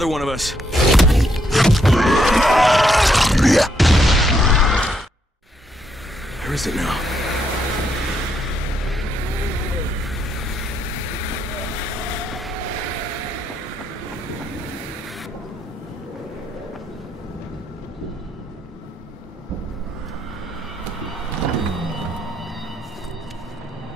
another one of us. Where is it now?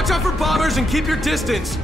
Watch out for bombers and keep your distance!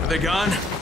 Are they gone?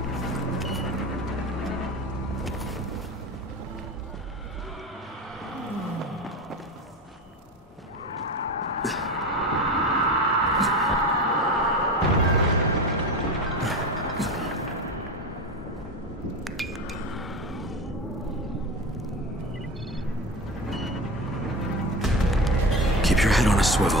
Swivel.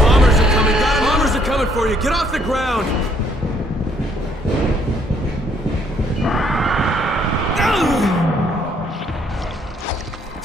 Bombers are coming! Bombers are coming for you! Get off the ground!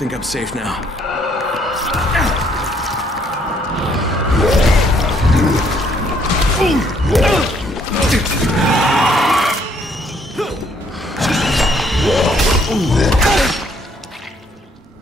Think I'm safe now.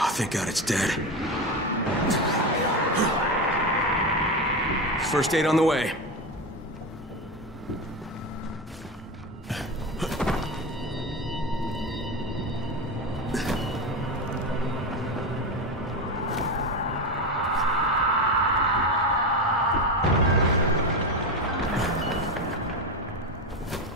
Oh, thank God it's dead. First aid on the way.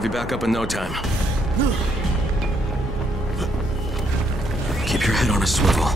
have you back up in no time. Keep your head on a swivel.